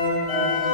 Música